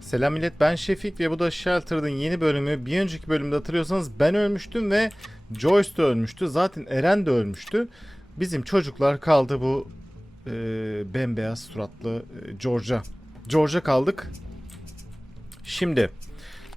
Selam millet ben Şefik ve bu da Shelter'ın yeni bölümü. Bir önceki bölümde hatırlıyorsanız ben ölmüştüm ve Joyce de ölmüştü. Zaten Eren de ölmüştü. Bizim çocuklar kaldı bu e, bembeyaz suratlı e, George'a. George'a kaldık. Şimdi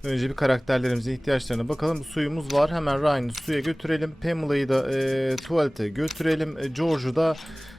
önce bir karakterlerimizin ihtiyaçlarına bakalım. Suyumuz var. Hemen Ryan'ı suya götürelim. Pamela'yı da e, tuvalete götürelim. E, George'u da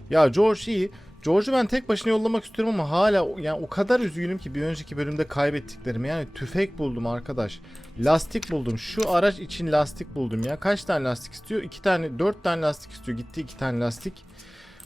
ya George iyi. George'u ben tek başına yollamak istiyorum ama hala yani o kadar üzgünüm ki bir önceki bölümde kaybettiklerimi. Yani tüfek buldum arkadaş. Lastik buldum. Şu araç için lastik buldum ya. Kaç tane lastik istiyor? İki tane, dört tane lastik istiyor. Gitti iki tane lastik.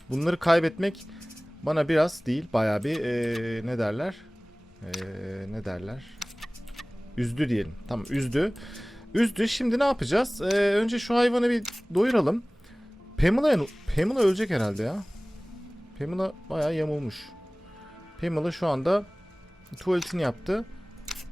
Bunları kaybetmek bana biraz değil bayağı bir eee, ne derler? Eee, ne derler? Üzdü diyelim. Tamam üzdü. Üzdü. Şimdi ne yapacağız? Eee, önce şu hayvanı bir doyuralım. Pamela, Pamela ölecek herhalde ya. Pamela bayağı yamulmuş. Pamela şu anda tuvaletini yaptı.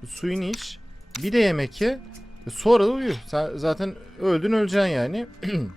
Suyunu iç. Bir de yemek ye. E, Sonra da uyu. Sen zaten öldün öleceksin yani.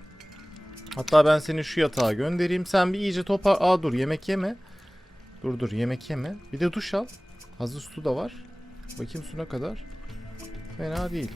Hatta ben seni şu yatağa göndereyim. Sen bir iyice topar. Aa dur yemek yeme. Dur dur yemek yeme. Bir de duş al. Hazır su da var. Bakayım su ne kadar. Fena değil.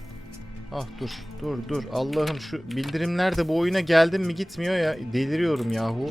Ah dur dur dur. Allah'ım şu bildirimler de bu oyuna geldim mi gitmiyor ya. Deliriyorum yahu.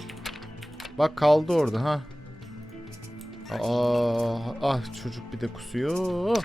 Bak kaldı orada ha. Aa, ah çocuk bir de kusuyor.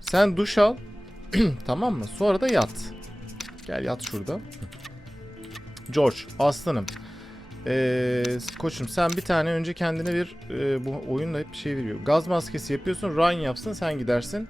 Sen duş al. tamam mı? Sonra da yat. Gel yat şurada. George, aslanım. Ee, koçum sen bir tane önce kendine bir e, bu oyunda hep şey veriyor. Gaz maskesi yapıyorsun. Ryan yapsın sen gidersin.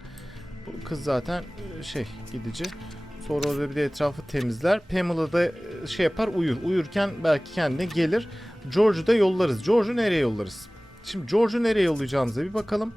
Bu kız zaten e, şey gidici. Sonra orada bir de etrafı temizler. Pamela da e, şey yapar uyur. Uyurken belki kendine gelir. George'u da yollarız. George'u nereye yollarız? Şimdi George'u nereye yollayacağımıza bir bakalım.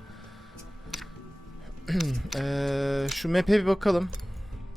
Eee, şu map'e bir bakalım.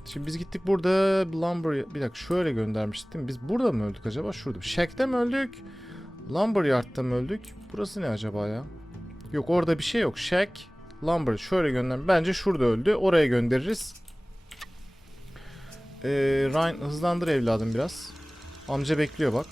Şimdi biz gittik burada Lumber... Bir dakika şöyle göndermiştik değil mi? Biz burada mı öldük acaba? Şurada. Shack'te mi öldük? Lumberyard'da mı öldük? Burası ne acaba ya? Yok orada bir şey yok. Shack, Lumber. Şöyle gönder. Bence şurada öldü. Oraya göndeririz. Eee Ryan hızlandır evladım biraz. Amca bekliyor bak.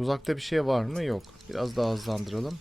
Tuzakta bir şey var mı? Yok. Biraz daha hızlandıralım.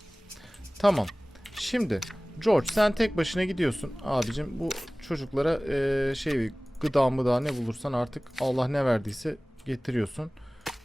Tamam. Şimdi George sen tek başına gidiyorsun. Abicim bu çocuklara eee, şey gıda mıda ne bulursan artık Allah ne verdiyse getiriyorsun.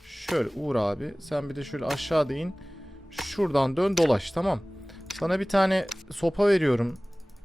Şöyle Uğur abi sen bir de şöyle aşağıda in. Şuradan dön dolaş tamam. Sana bir tane sopa veriyorum.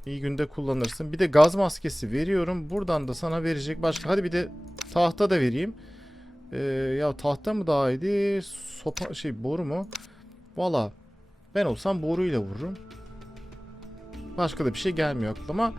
İyi günde kullanırsın. Bir de gaz maskesi veriyorum. Buradan da sana verecek başka. Hadi bir de tahta da vereyim. Ee, ya tahta mı daha iyiydi? Sopa şey boru mu? Valla ben olsam boruyla vururum. Başka da bir şey gelmiyor aklıma.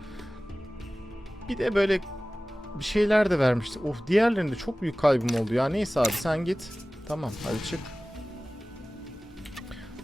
Bir de böyle bir şeyler de vermişti. Of diğerlerinde çok büyük kaybım oldu ya. Neyse abi sen git. Tamam hadi çık.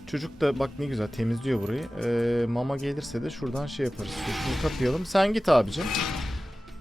Çocuk da bak ne güzel temizliyor burayı. Ee, mama gelirse de şuradan şey yaparız. Şunu kapayalım. Sen git abicim.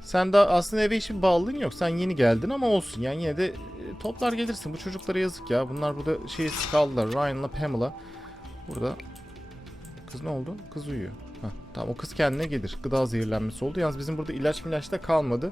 Sen daha aslında eve hiçbir bağlılığın yok. Sen yeni geldin ama olsun. Yani yine de toplar gelirsin. Bu çocuklara yazık ya. Bunlar burada şey kaldılar. Ryan'la Pamela. Burada. Kız ne oldu? Kız uyuyor. Heh, tamam o kız kendine gelir. Gıda zehirlenmesi oldu. Yalnız bizim burada ilaç milaç da kalmadı.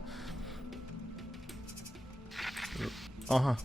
Aha.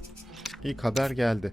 İlk haber geldi.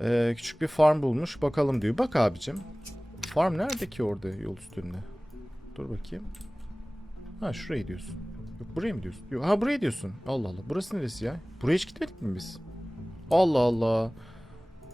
Ee, küçük bir farm bulmuş. Bakalım diyor. Bak abicim. Farm nerede ki orada yol üstünde? Dur bakayım. Ha şuraya diyorsun. Yok buraya mı diyorsun? Yok, ha buraya diyorsun. Allah Allah. Burası neresi ya? Buraya hiç gitmedik mi biz? Allah Allah.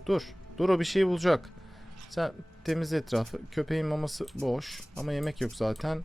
Dur. Dur o bir şey bulacak. Sen temizle etrafı. Köpeğin maması boş. Ama yemek yok zaten.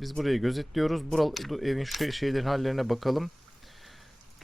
Biz burayı gözetliyoruz. Bural bu evin şu şeylerin hallerine bakalım.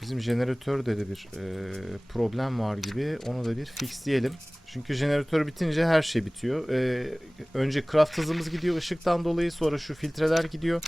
Bizim jeneratörde de bir e, problem var gibi. Onu da bir fixleyelim. Çünkü jeneratör bitince her şey bitiyor. E, önce craft hızımız gidiyor ışıktan dolayı. Sonra şu filtreler gidiyor.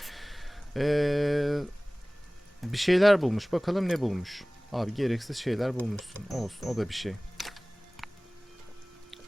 E, bir şeyler bulmuş. Bakalım ne bulmuş. Abi gereksiz şeyler bulmuşsun. Olsun o da bir şey.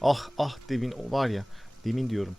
Ah ah demin o var ya. Demin diyorum.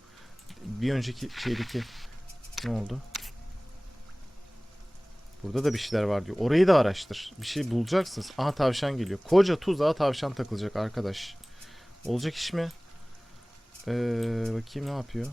Bir önceki şeydeki ne oldu? Burada da bir şeyler var diyor. Orayı da araştır. Bir şey bulacaksınız. Aha tavşan geliyor. Koca tuzağa tavşan takılacak arkadaş. Olacak iş mi? Ee, bakayım ne yapıyor.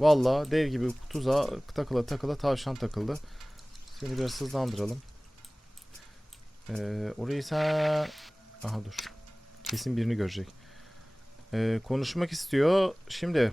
Vallahi dev gibi tuzağa takıla takıla tavşan takıldı. Seni biraz hızlandıralım. Ee, orayı sen... Aha dur. Kesin birini görecek. Ee, konuşmak istiyor. Şimdi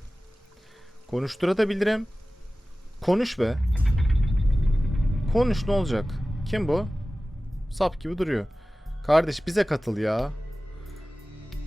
konuşturabilirim. konuş be. Konuş ne olacak? Kim bu? Sap gibi duruyor. Kardeş bize katıl ya.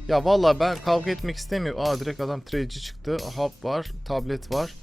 Ya vallahi ben kavga etmek istemiyorum. Aa direkt adam trade'ci çıktı. Hub var, tablet var.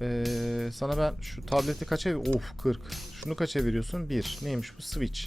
Ee, sana ben şu tableti kaça Of 40. Şunu kaça veriyorsun? 1. Neymiş bu? Switch.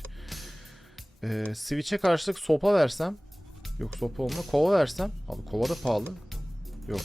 Ee, Switch'e karşılık sopa versem. Yok sopa olma. Kova versem. Abi kova da pahalı. Yok.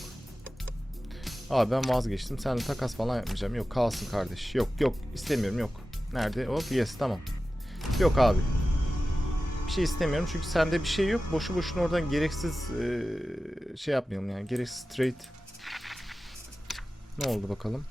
Abi ben vazgeçtim. Seninle takas falan yapmayacağım. Yok kalsın kardeş. Yok yok istemiyorum yok. Nerede? Hop yes tamam. Yok abi. Şey istemiyorum çünkü sende bir şey yok. Boşu boşuna oradan gereksiz eee, şey yapmayalım yani. Gereksiz trade. Ne oldu bakalım?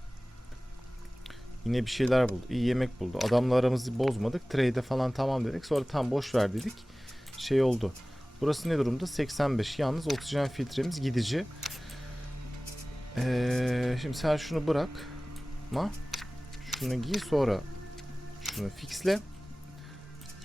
Yine bir şeyler buldu. İyi yemek buldu. Adamla aramızı bozmadık. Trade'e falan tamam dedik. Sonra tam boş ver dedik. Şey oldu. Burası ne durumda? 85. Yalnız oksijen filtremiz gidici. Ee, şimdi sen şunu bırak. Ma. Şunu giy sonra şunu fixle.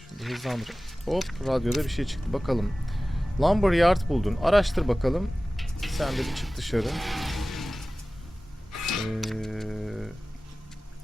Şunu hızlandır. Hop radyoda bir şey çıktı. Bakalım. Lumberyard buldun. Araştır bakalım. Sen de bir çık dışarı. Ee,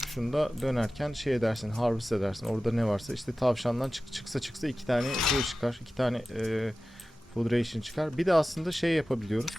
şunu da dönerken şey edersin. Harvest edersin. Orada ne varsa işte tavşandan çık, çıksa çıksa iki tane şey çıkar. iki tane e, food ration çıkar. Bir de aslında şey yapabiliyoruz.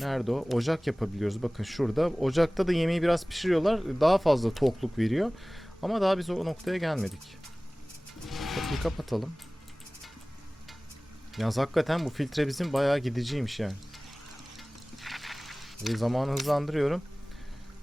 Nerede o? Ocak yapabiliyoruz. Bakın şurada. Ocakta da yemeği biraz pişiriyorlar. Daha fazla tokluk veriyor. Ama daha biz o noktaya gelmedik. Kapıyı kapatalım. Yalnız hakikaten bu filtre bizim bayağı gidiciymiş yani. Ve zamanı hızlandırıyorum.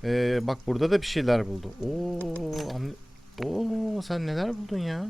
Ee, bak burada da bir şeyler buldu. Oo, am- Oo, sen neler buldun ya?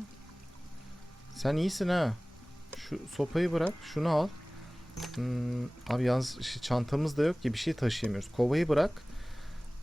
Sen iyisin ha. Şu sopayı bırak. Şunu al. Hmm, abi yalnız şey, çantamız da yok ki bir şey taşıyamıyoruz. Kovayı bırak.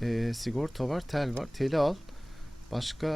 Ee, sigorta var, tel var. Teli al. Başka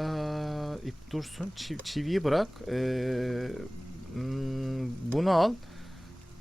ip dursun. Çiv- çiviyi bırak. Ee, hmm, bunu al.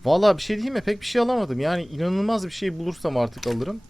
Vallahi bir şey diyeyim mi? Pek bir şey alamadım. Yani inanılmaz bir şey bulursam artık alırım.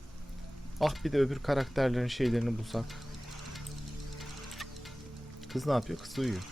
Ah bir de öbür karakterlerin şeylerini bulsak. Kız ne yapıyor? Kız uyuyor.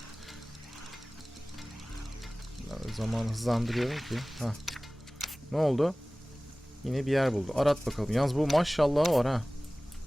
Zaman hızlandırıyorum ki. Hah. Ne oldu? Yine bir yer buldu. Arat bakalım. Yalnız bu maşallah var ha.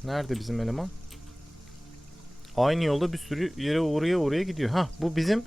Nerede bizim eleman? Aynı yolda bir sürü yere uğraya uğraya gidiyor. Ha bu bizim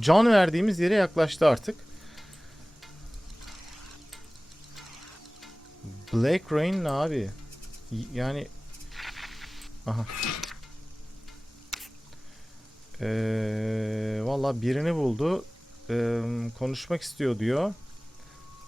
can verdiğimiz yere yaklaştı artık. Black Rain ne abi? Yani Aha. Ee, Valla birini buldu. Ee, konuşmak istiyor diyor.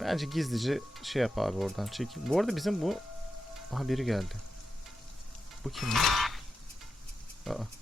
Bence gizlice şey yap abi oradan çekil. Bu arada bizim bu... Aha biri geldi. Bu kim? Aa.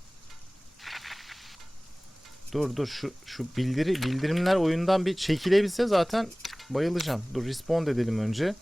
Dur dur şu şu bildiri bildirimler oyundan bir çekilebilse zaten bayılacağım. Dur respond edelim önce.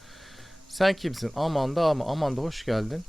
Sen kimsin? Amanda ama Amanda hoş geldin.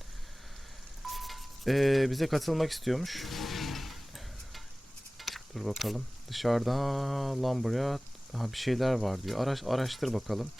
Ee, bize katılmak istiyormuş. Dur bakalım. Dışarıda Lumberyard ha, bir şeyler var diyor. Araş, araştır bakalım.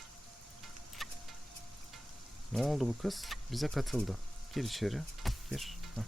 Ne oldu bu kız? Bize katıldı. Gir içeri. Gir. Heh.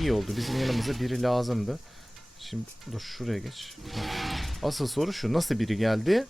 İyi oldu. Bizim yanımıza biri lazımdı. Şimdi dur şuraya geç. Asıl soru şu. Nasıl biri geldi?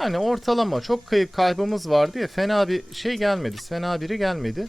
Yani ortalama. Çok kayıp kaybımız vardı ya. Fena bir şey gelmedi. Fena biri gelmedi.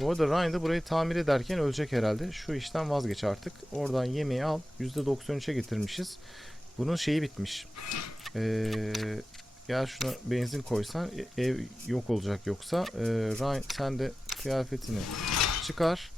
Bu arada Ryan da burayı tamir ederken ölecek herhalde. Şu işten vazgeç artık. Oradan yemeği al. %93'e getirmişiz. Bunun şeyi bitmiş. Ee, gel şuna benzin koysan e- ev yok olacak yoksa. Ee, Ryan sen de kıyafetini çıkar.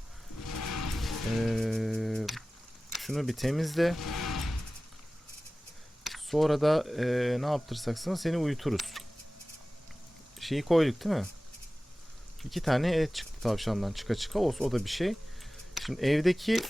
Ee, şunu bir temizle. Sonra da ee, ne yaptırsaksın seni uyuturuz. Şeyi koyduk değil mi? İki tane et çıktı tavşandan çıka çıka. Olsa o da bir şey. Şimdi evdeki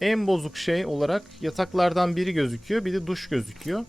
en bozuk şey olarak yataklardan biri gözüküyor. Bir de duş gözüküyor.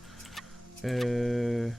Ee,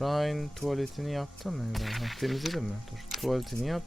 Ryan tuvaletini yaptı mı? Ha, temizledin mi? Dur. Tuvaletini yap.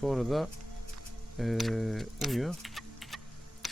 Sonra da ee, uyu.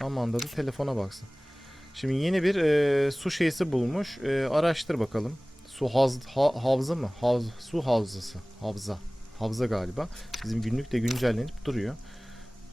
Amanda da telefona baksın. Şimdi yeni bir ee, su şeysi bulmuş. Ee, araştır bakalım. Su haz, ha, havza mı? Havz, su havzası. Havza. Havza galiba. Bizim günlük de güncellenip duruyor.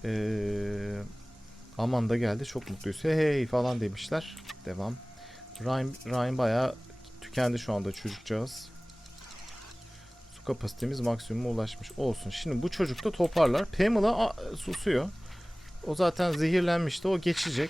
Ee, aman da geldi. Çok mutluyuz. Hey, hey falan demişler. Devam. Ryan, Ryan bayağı tükendi şu anda çocukcağız. Su kapasitemiz maksimuma ulaşmış. Olsun. Şimdi bu çocuk da toparlar. Pamela a, susuyor. O zaten zehirlenmişti. O geçecek.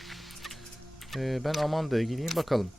Ee, ben Amanda'ya gideyim bakalım.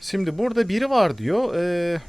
Şimdi burada biri var diyor. Ee,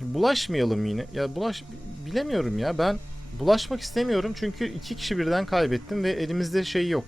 bulaşmayalım yine. Ya bulaş bilemiyorum ya. Ben bulaşmak istemiyorum çünkü iki kişi birden kaybettim ve elimizde şey yok.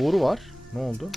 Boru var. Ne oldu?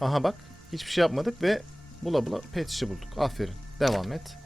Aha bak. Hiçbir şey yapmadık ve bula bula pet bulduk. Aferin. Devam et.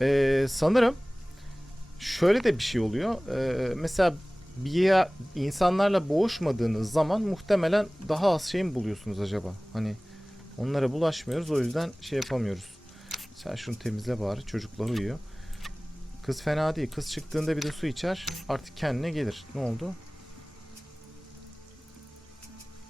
Ee, sanırım şöyle de bir şey oluyor. Ee, mesela bir ya- insanlarla boğuşmadığınız zaman muhtemelen daha az şey mi buluyorsunuz acaba? Hani onlara bulaşmıyoruz o yüzden şey yapamıyoruz. Sen şunu temizle bari çocuklar uyuyor. Kız fena değil. Kız çıktığında bir de su içer. Artık kendine gelir. Ne oldu?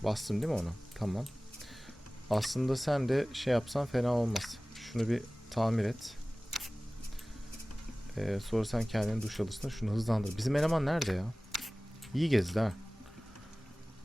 Bastın değil mi onu? Tamam. Aslında sen de şey yapsan fena olmaz. Şunu bir tamir et. Ee, sonra sen kendini duş alırsın. Şunu hızlandır. Bizim eleman nerede ya? İyi gezdi ha.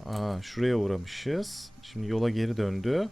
Aa, şuraya uğramışız. Şimdi yola geri döndü.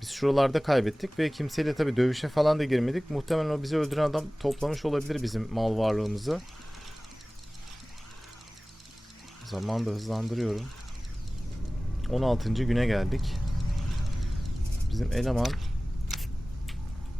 Biz şuralarda kaybettik ve kimseyle tabii dövüşe falan da girmedik. Muhtemelen o bizi öldüren adam toplamış olabilir bizim mal varlığımızı. Zaman da hızlandırıyorum. 16. güne geldik. Bizim eleman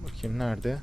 bakayım nerede?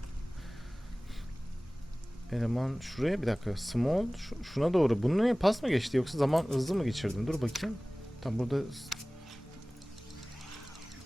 Eleman şuraya bir dakika. Small şu- şuna doğru. Bunun ne pas mı geçti yoksa zaman hızlı mı geçirdin? Dur bakayım. Tam burada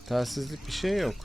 telsizlik bir şey yok.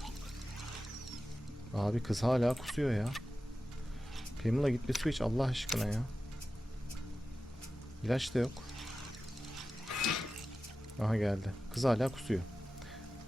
Abi kız hala kusuyor ya. Pamela git bir su iç Allah aşkına ya. İlaç da yok. Aha geldi. Kız hala kusuyor.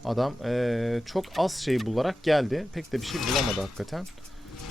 Adam eee, çok az şey bularak geldi. Pek de bir şey bulamadı hakikaten.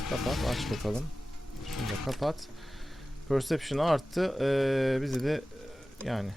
Kapat aç bakalım. Şunu kapat. Perception arttı. Eee bizi de e, yani.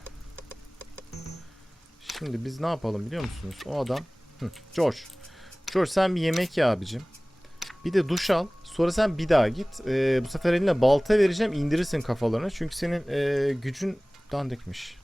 Şimdi biz ne yapalım biliyor musunuz? O adam. Hı, George. George sen bir yemek ye abicim. Bir de duş al. Sonra sen bir daha git. Eee, bu sefer eline balta vereceğim. indirirsin kafalarını. Çünkü senin eee, gücün dandikmiş.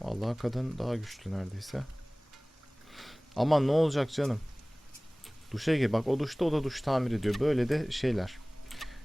Vallahi kadın daha güçlü neredeyse. Aman ne olacak canım. Duşa gir. Bak o duşta o da duş tamir ediyor. Böyle de şeyler.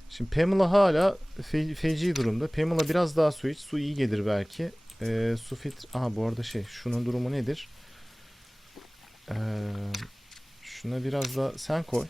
Şimdi Pamela hala fe- feci durumda. Pamela biraz daha su iç. Su iyi gelir belki. Ee, su filtre... Aha bu arada şey. Şunun durumu nedir? Ee, şuna biraz daha sen koy.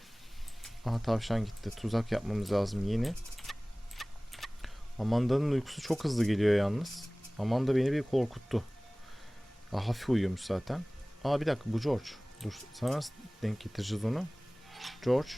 Aha tavşan gitti. Tuzak yapmamız lazım yeni. Amanda'nın uykusu çok hızlı geliyor yalnız. Amanda beni bir korkuttu. Aa, hafif uyuyormuş zaten. Aa bir dakika bu George. Dur sana denk getireceğiz onu? George.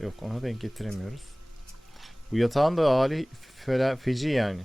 Yok ona denk getiremiyoruz. Bu yatağın da hali fela, feci yani.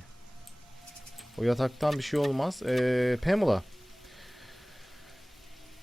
O yataktan bir şey olmaz. Ee, Pamela.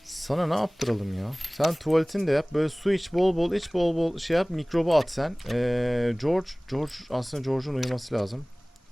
Sana ne yaptıralım ya? Sen tuvaletini de yap. Böyle su iç bol bol iç bol bol şey yap. Mikrobu at sen. Ee, George. George aslında George'un uyuması lazım.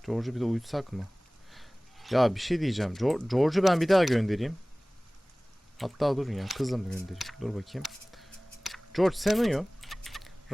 George'u bir de uyutsak mı? Ya bir şey diyeceğim. Geor- George'u ben bir daha göndereyim. Hatta durun ya. Kızla mı göndereyim? Dur bakayım. George sen uyu.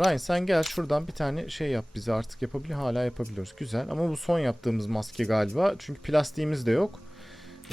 Ryan sen gel şuradan bir tane şey yap bize artık yapabiliyor. Hala yapabiliyoruz. Güzel. Ama bu son yaptığımız maske galiba. Çünkü plastiğimiz de yok.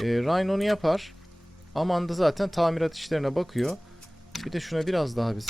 Ee, Ryan onu yapar. Amanda zaten tamirat işlerine bakıyor. Bir de şuna biraz daha biz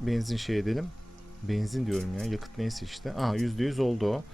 benzin şey edelim. Benzin diyorum ya. Yakıt neyse işte. Aha %100 oldu o.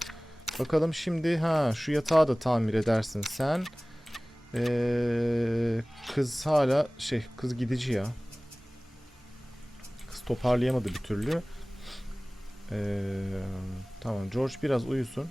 Bakalım şimdi ha şu yatağı da tamir edersin sen. Ee, kız hala şey kız gidici ya. Kız toparlayamadı bir türlü. Ee, tamam George biraz uyusun.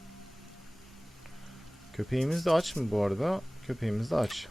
Köpeğimiz de aç mı bu arada? Köpeğimiz de aç.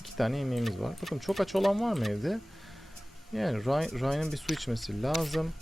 İki tane yemeğimiz var. Bakın çok aç olan var mı evde? Yani Ryan- Ryan'ın bir su içmesi lazım.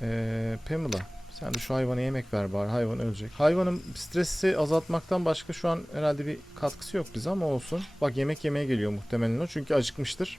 Ee, Pamela sen de şu hayvana yemek ver bari. Hayvan ölecek. Hayvanın stresi azaltmaktan başka şu an herhalde bir katkısı yok bize ama olsun. Bak yemek yemeye geliyor muhtemelen o. Çünkü acıkmıştır.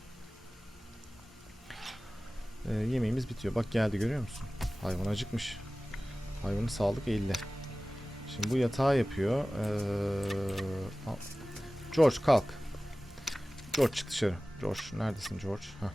Ee, yemeğimiz bitiyor. Bak geldi görüyor musun? Hayvan acıkmış. Hayvanın sağlık 50. Şimdi bu yatağı yapıyor. Ee. George kalk. George çık dışarı. George neredesin George? Heh.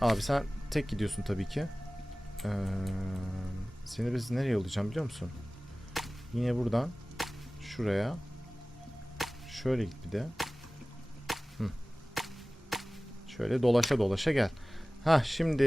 Abi sen tek gidiyorsun tabii ki. Ee, seni biz nereye yollayacağım biliyor musun? Yine buradan şuraya. Şöyle git bir de. Hı. Şöyle dolaşa dolaşa gel. Ha şimdi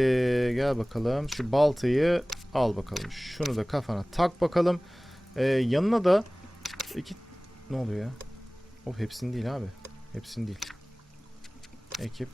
gel bakalım. Şu baltayı al bakalım. Şunu da kafana tak bakalım. Ee, yanına da iki ne oluyor ya? Of hepsini değil abi. Hepsini değil. Ekip.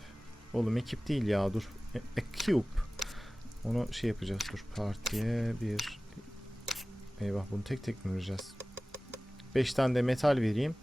Oğlum ekip değil ya dur. E ekip. Onu şey yapacağız dur. Partiye bir. Eyvah bunu tek tek mi vereceğiz? 5 tane de metal vereyim.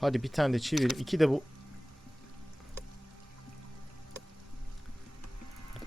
Hadi bir tane de çivi vereyim. 2 de bu.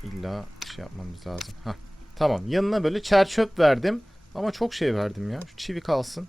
İlla şey yapmamız lazım. Hah. Tamam. Yanına böyle çer çöp verdim. Ama çok şey verdim ya. Şu çivi kalsın.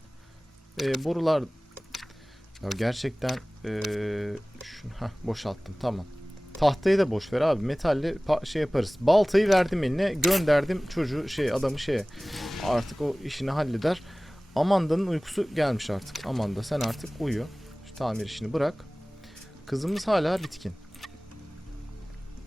Ee, borular ya gerçekten ee, şunu hah, boşalttım. Tamam. Tahtayı da boş ver abi. Metalle şey yaparız. Baltayı verdim eline. Gönderdim çocuğu şey adamı şeye. Artık o işini halleder. Amanda'nın uykusu gelmiş artık. Amanda sen artık uyu. Şu tamir işini bırak. Kızımız hala bitkin.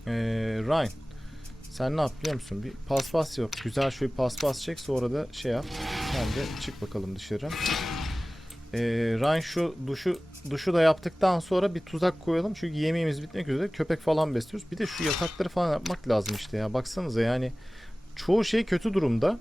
Ee, Ryan. Sen ne yap biliyor musun? Bir paspas yok. Güzel şöyle paspas çek. Sonra da şey yap. Sen de çık bakalım dışarı. Ee, Ryan şu duşu duşu da yaptıktan sonra bir tuzak koyalım. Çünkü yemeğimiz bitmek üzere. Köpek falan besliyoruz. Bir de şu yatakları falan yapmak lazım işte ya. Baksanıza yani. Çoğu şey kötü durumda.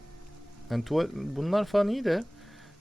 Yani tuval- bunlar falan iyi de.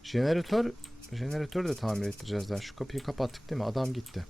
Jeneratör jeneratörü de tamir ettireceğiz daha. Şu kapıyı kapattık değil mi? Adam gitti.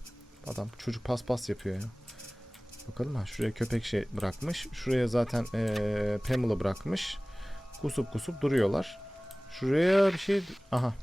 Adam çocuk paspas yapıyor ya. Bakalım ha şuraya köpek şey bırakmış. Şuraya zaten eee Pamela bırakmış. Kusup kusup duruyorlar. Şuraya bir şey... Aha.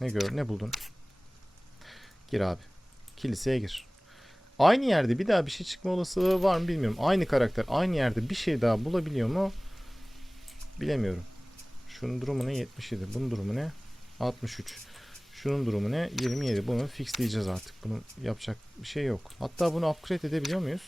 Ne gör ne buldun? Gir abi. Kiliseye gir. Aynı yerde bir daha bir şey çıkma olasılığı var mı bilmiyorum. Aynı karakter aynı yerde bir şey daha bulabiliyor mu? Bilemiyorum. Şunun durumu ne? 77. Bunun durumu ne? 63. Şunun durumu ne? 27. Bunu fixleyeceğiz artık. Bunun yapacak bir şey yok. Hatta bunu upgrade edebiliyor muyuz?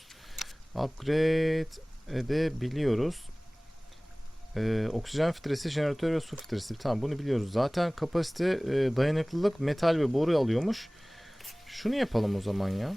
Upgrade edebiliyoruz. Ee, oksijen filtresi, jeneratör ve su filtresi. Tamam bunu biliyoruz. Zaten kapasite, e, dayanıklılık, metal ve boru alıyormuş. Şunu yapalım o zaman ya.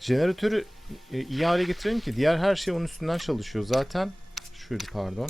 Jeneratörü e, iyi hale getirelim ki diğer her şey onun üstünden çalışıyor. Zaten şuydu pardon.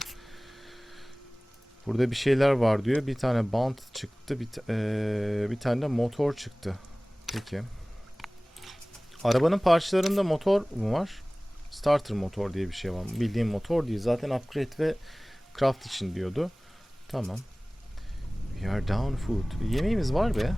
Burada bir şeyler var diyor. Bir tane bant çıktı. Bir, eee, bir tane de motor çıktı. Peki. Arabanın parçalarında motor mu var? Starter motor diye bir şey var. Bildiğim motor değil. Zaten upgrade ve craft için diyordu. Tamam. We are down food. Yemeğimiz var be.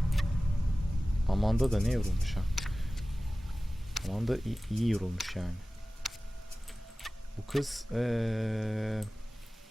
Amanda da ne yorulmuş ha. Amanda iyi, iyi yorulmuş yani. Bu kız eee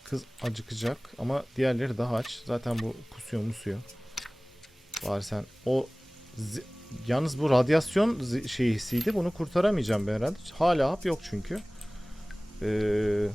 kız acıkacak ama diğerleri daha aç. Zaten bu kusuyor musuyor. Bari sen o yalnız bu radyasyon şeysiydi. Bunu kurtaramayacağım ben herhalde. Hala hap yok çünkü. Ee,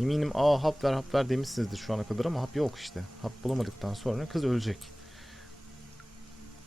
eminim aa hap ver hap ver demişsinizdir şu ana kadar ama hap yok işte. Hap bulamadıktan sonra kız ölecek.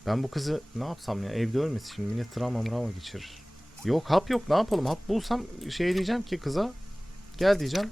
Ben bu kızı ne yapsam ya evde ölmesin şimdi millet travma mravma geçirir. Yok hap yok ne yapalım hap bulsam şey diyeceğim ki kıza gel diyeceğim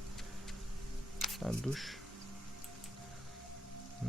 sen duş. Hmm,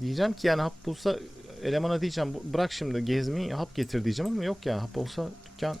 diyeceğim ki yani hap bulsa elemana diyeceğim "Bu- bırak şimdi gezmeyi hap getir diyeceğim ama yok yani hap olsa dükkan.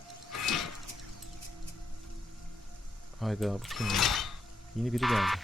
Hayda bu kim ya? Yeni biri geldi.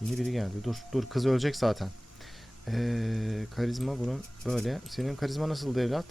Yeni biri geldi. Dur dur kız ölecek zaten. Ee, karizma bunun böyle. Senin karizma nasıl evlat?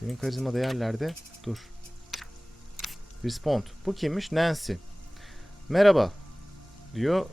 Senin karizma değerlerde. Dur. Respond. Bu kimmiş? Nancy. Merhaba diyor.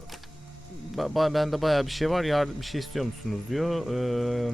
Ba- bende bayağı bir şey var. Yardım bir şey istiyor musunuz diyor. Ee,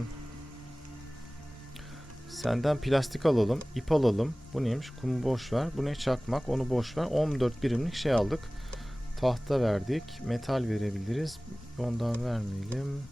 senden plastik alalım, ip alalım. Bu neymiş? Kumu boş ver. Bu ne? Çakmak. Onu boş ver. 14 birimlik şey aldık. Tahta verdik. Metal verebiliriz. Ondan vermeyelim.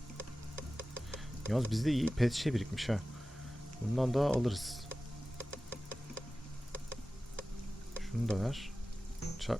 Yalnız bizde iyi pet şey birikmiş ha. Bundan daha alırız. Şunu da ver. Çak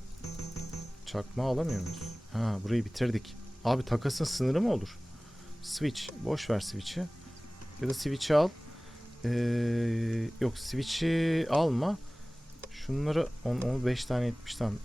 Çakma alamıyor muyuz? Ha burayı bitirdik. Abi takasın sınırı mı olur? Switch. Boş ver switch'i. Ya da switch'i al. Ee, yok switch'i alma. Şunları 10 15 tane 70 tane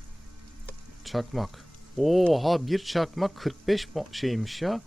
çakmak. Oha bir çakmak 45 po- şeymiş ya.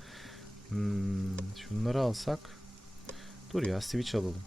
Hmm, şunları alsak. Dur ya switch alalım.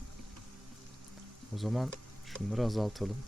O zaman şunları azaltalım.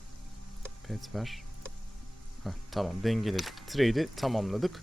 Pet ver. Heh, tamam dengeledik. Trade'i tamamladık.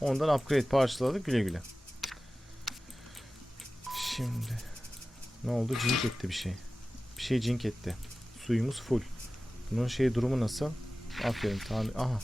Ondan upgrade parçaladık güle güle. Şimdi ne oldu? Cink etti bir şey. Bir şey cink etti. Suyumuz full. Bunun şey durumu nasıl? Aferin tamam. Aha.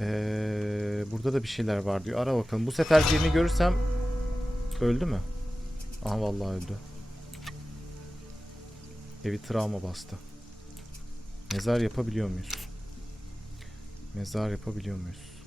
Ee, burada da bir şeyler var diyor. Ara bakalım. Bu sefer birini görürsem Öldü mü? Aha vallahi öldü. Evi travma bastı. Mezar yapabiliyor muyuz? Mezar yapabiliyor muyuz?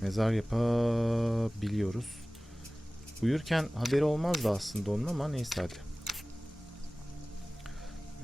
Mezar yapabiliyoruz. Uyurken haberi olmazdı aslında onun ama neyse hadi.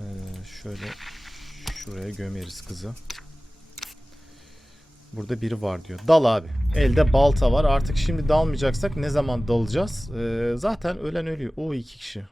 Ee, şöyle şuraya gömeriz kızı. Burada biri var diyor. Dal abi. Elde balta var. Artık şimdi dalmayacaksak ne zaman dalacağız? Ee, zaten ölen ölüyor. O iki kişi.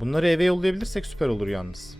Bunları eve yollayabilirsek süper olur yalnız.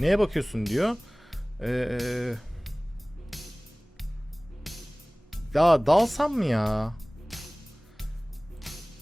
Neye bakıyorsun diyor. Ee, ya dalsam mı ya?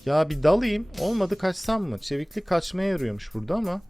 Ya bir dalayım. Olmadı kaçsam mı? Çeviklik kaçmaya yarıyormuş burada ama.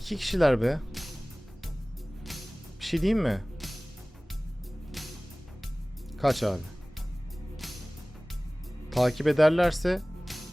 İki kişiler be. Bir şey diyeyim mi? Kaç abi. Takip ederlerse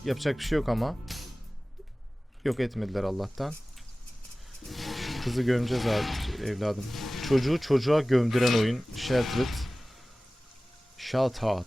yapacak bir şey yok ama. Yok etmediler Allah'tan. Kızı gömeceğiz abi evladım. Çocuğu çocuğa gömdüren oyun. Sheltered. Sheltered.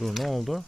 Dur ne oldu?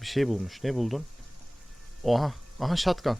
Bir şey bulmuş. Ne buldun? Oha. Aha shotgun.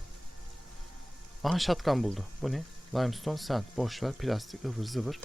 Aha shotgun buldu. Bu ne? Limestone sand. Boş ver. Plastik ıvır zıvır.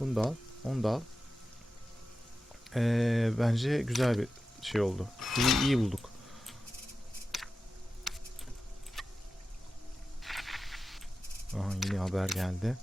Bunu da al. Onu da al. Ee, bence güzel bir şey oldu. İyi, iyi bulduk. Yine haber geldi.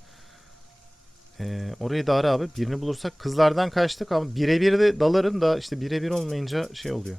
Ee, orayı da ara abi. Birini bulursak kızlardan kaçtık ama birebir de dalarım da işte birebir olmayınca şey oluyor.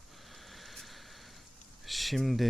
Şimdi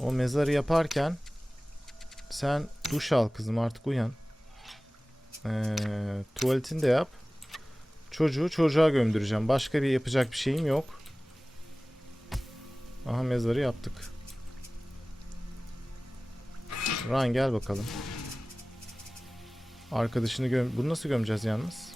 o mezarı yaparken sen duş al kızım artık uyan. Ee, tuvaletini de yap. Çocuğu çocuğa gömdüreceğim. Başka bir yapacak bir şeyim yok. Aha mezarı yaptık. Ryan gel bakalım. Arkadaşını göm... Bunu nasıl gömeceğiz yalnız?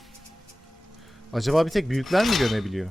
Acaba bir tek büyükler mi gömebiliyor?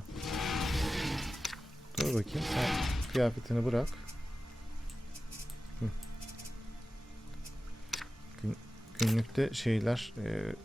Dur bakayım. Sen kıyafetini bırak. Hı. Gün, günlükte şeyler... E,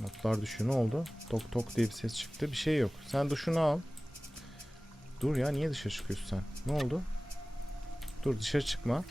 notlar düşüyor. Ne oldu? Tok tok diye bir ses çıktı. Bir şey yok. Sen duşunu al. Dur ya niye dışarı çıkıyorsun sen? Ne oldu? Dur dışarı çıkma.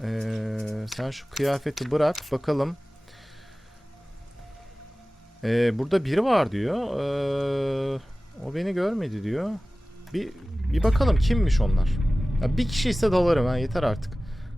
Ee, sen şu kıyafeti bırak bakalım. Ee, burada biri var diyor. Ee, o beni görmedi diyor. Bir bir bakalım kimmiş onlar. Ya bir kişi ise dalarım ha yeter artık.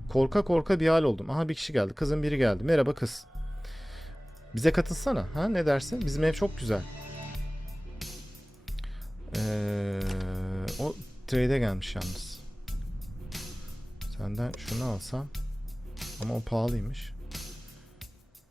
Korka korka bir hal oldum. Aha bir kişi geldi. Kızın biri geldi. Merhaba kız. Bize katılsana. Ha ne dersin? Bizim ev çok güzel. Ee, o trade'e gelmiş yalnız. Senden şunu alsam. Ama o pahalıymış.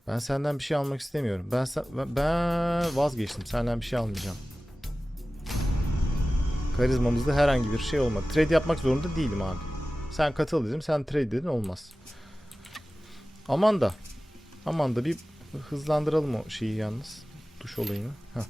Ben senden bir şey almak istemiyorum. Ben ben vazgeçtim. Senden bir şey almayacağım. Karizmamızda herhangi bir şey olmadı. Trade yapmak zorunda değilim abi. Sen katıl dedim. Sen trade dedin olmaz. Aman da. Aman da bir hızlandıralım o şeyi yalnız. Duş olayını. Heh.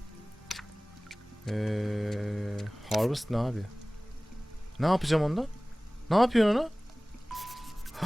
Ee, harvest ne abi? Ne yapacağım onda? Ne yapıyorsun ona?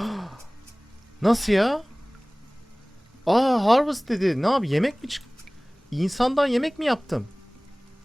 Nasıl ya? Aa harvest dedi. Ne abi yemek mi çık? İnsandan yemek mi yaptım?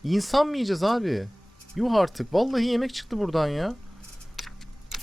İnsan mı yiyeceğiz abi? Yuh artık. Vallahi yemek çıktı buradan ya.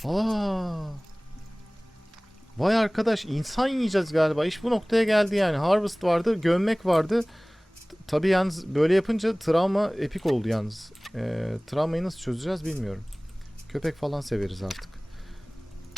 Aa. Vay arkadaş insan yiyeceğiz galiba. İş bu noktaya geldi yani. Harvest vardı, gömmek vardı. T- Tabii yalnız böyle yapınca travma epik oldu yalnız. Ee, travmayı nasıl çözeceğiz bilmiyorum. Köpek falan severiz artık.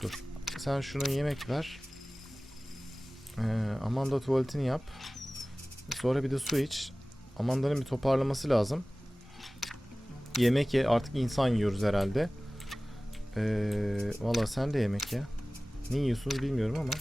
Dur. Sen şuna yemek ver. Ee, Amanda tuvaletini yap. Sonra bir de su iç. Amanda'nın bir toparlaması lazım. Yemek ye. Artık insan yiyoruz herhalde. Ee, Valla sen de yemek ye. Ne yiyorsunuz bilmiyorum ama.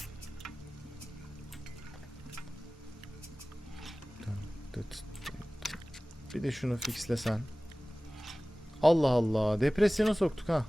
Bir de şunu fixlesen. Allah Allah. Depresyona soktuk ha.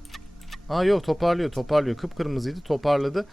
Aa yok toparlıyor toparlıyor. Kıpkırmızıydı toparladı.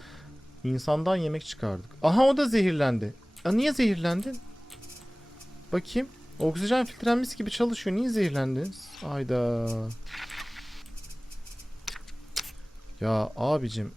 İnsandan yemek çıkardık. Aha o da zehirlendi. Ya niye zehirlendin? Bakayım. Oksijen filtrenmesi gibi çalışıyor. Niye zehirlendiniz? Ayda. Ya abicim.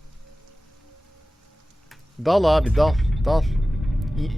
Dal abi dal. Dal.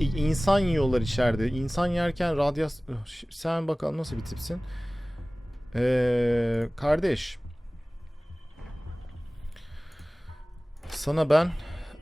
İ- insan yiyorlar içeride. İnsan yerken radyas... Sen bakalım nasıl bir tipsin? Ee, kardeş. Sana ben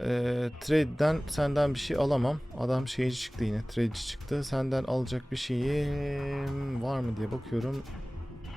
e, trade'den senden bir şey alamam. Adam şeyci çıktı yine. Trade'ci çıktı. Senden alacak bir şeyim var mı diye bakıyorum.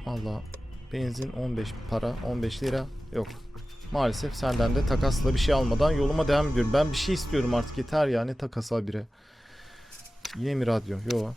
Allah. Benzin 15 para. 15 lira. Yok. Maalesef senden de takasla bir şey almadan yoluma devam ediyorum. Ben bir şey istiyorum artık yeter ya ne takas bire. Yine mi radyo? Yo.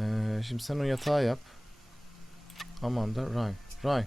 Ee, şimdi sen o yatağı yap. Aman da Ryan. Ryan.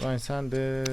Ryan sen de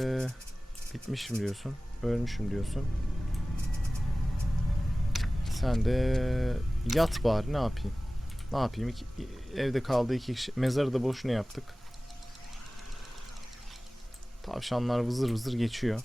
bitmişim diyorsun. Ölmüşüm diyorsun. Sen de yat bari ne yapayım? Ne yapayım? İki, evde kaldı iki kişi. Mezarı da boşuna yaptık. Tavşanlar vızır vızır geçiyor.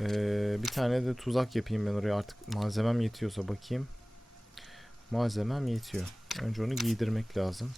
Ee, bir tane de tuzak yapayım ben oraya artık malzemem yetiyorsa bakayım. Malzemem yetiyor. Önce onu giydirmek lazım.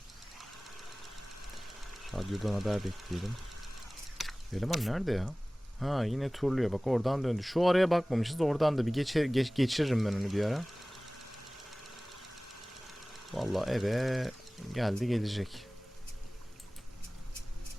Radyodan haber bekleyelim. Eleman nerede ya? Ha yine turluyor. Bak oradan döndü. Şu araya bakmamışız. Oradan da bir geçe, geç, geçiririm ben onu bir ara. Vallahi eve geldi gelecek.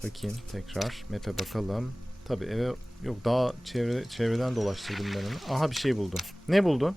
Bakayım tekrar map'e bakalım. Tabi eve yok daha çevre çevreden dolaştırdım ben onu. Aha bir şey buldu. Ne buldu?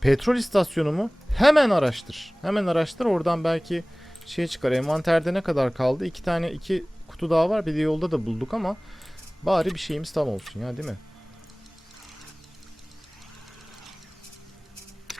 Petrol istasyonu mu? Hemen araştır. Hemen araştır. Oradan belki şey çıkar. Envanterde ne kadar kaldı? İki tane iki kutu daha var. Bir de yolda da bulduk ama bari bir şeyimiz tam olsun ya değil mi?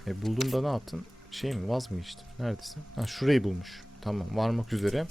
E bulduğunda ne yaptın? Şey mi vaz mı geçtin? Neredesin? Ha şurayı bulmuş. Tamam varmak üzere.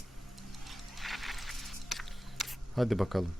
Hadi bakalım.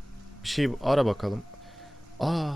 Bir şey ara bakalım. Aa,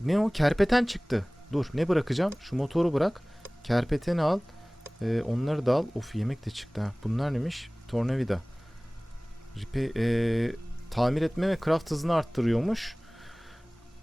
ne o? Kerpeten çıktı. Dur, ne bırakacağım? Şu motoru bırak. Kerpeteni al. Ee, onları da al. Of yemek de çıktı ha. Bunlar neymiş? Tornavida. Repa- ee, tamir etme ve craft hızını arttırıyormuş.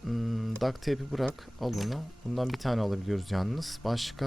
Hmm, duct tape'i bırak. Al onu. Bundan bir tane alabiliyoruz yalnız. Başka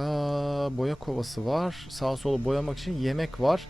boya kovası var. Sağa sola boyamak için yemek var.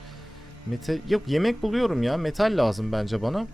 Metal yok yemek buluyorum ya. Metal lazım bence bana.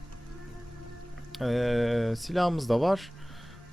Ee, silahımız da var.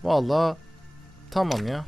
Valla tamam ya.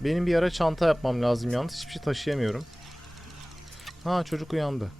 Benim bir ara çanta yapmam lazım yalnız. Hiçbir şey taşıyamıyorum. Ha çocuk uyandı.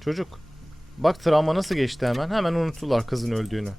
Çocuk. Bak travma nasıl geçti hemen. Hemen unuttular kızın öldüğünü.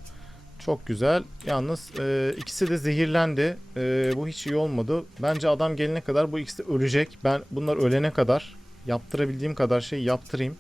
Çok güzel. Yalnız e, ikisi de zehirlendi. E, bu hiç iyi olmadı. Bence adam gelene kadar bu ikisi de ölecek. Ben bunlar ölene kadar yaptırabildiğim kadar şey yaptırayım.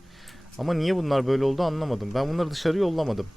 Ama niye bunlar böyle oldu anlamadım. Ben bunları dışarı yollamadım.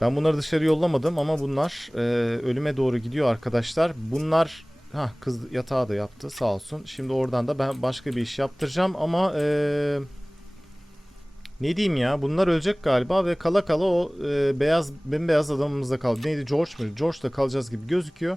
Ben bunları dışarı yollamadım ama bunlar e, ölüme doğru gidiyor arkadaşlar. Bunlar ha kız yatağı da yaptı sağ olsun. Şimdi oradan da ben başka bir iş yaptıracağım ama e, ne diyeyim ya bunlar ölecek galiba ve kala kala o e, beyaz bembeyaz adamımızda kaldı. Neydi George mu? George da kalacağız gibi gözüküyor.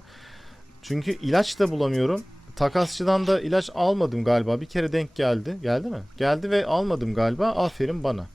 Çünkü ilaç da bulamıyorum. Takasçıdan da ilaç almadım galiba. Bir kere denk geldi. Geldi mi? Geldi ve almadım galiba. Aferin bana.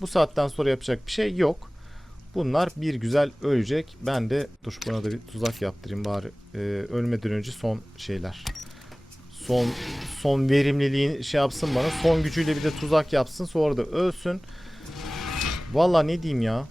Bu saatten sonra yapacak bir şey yok. Bunlar bir güzel ölecek. Ben de dur buna da bir tuzak yaptırayım bari. Ee, ölmeden önce son şeyler. Son son verimliliği şey yapsın bana. Son gücüyle bir de tuzak yapsın. Sonra da ölsün. Valla ne diyeyim ya.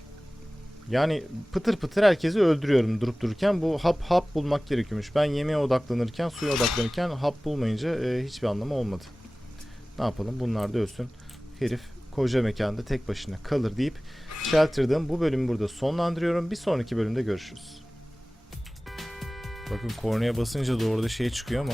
Yani pıtır pıtır herkesi öldürüyorum durup dururken. Bu hap hap bulmak gerekiyormuş. Ben yemeğe odaklanırken, suya odaklanırken hap bulmayınca e, hiçbir anlamı olmadı. Ne yapalım? Bunlar da ölsün. Herif koca mekanda tek başına kalır deyip Shelter'dan bu bölümü burada sonlandırıyorum. Bir sonraki bölümde görüşürüz. Bakın kornaya basınca da orada şey çıkıyor ama.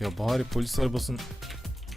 Ya bari polis arabasının...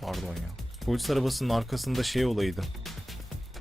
Pardon ya. Polis arabasının arkasında şey olaydı.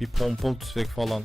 Bir pompalı tüfek falan.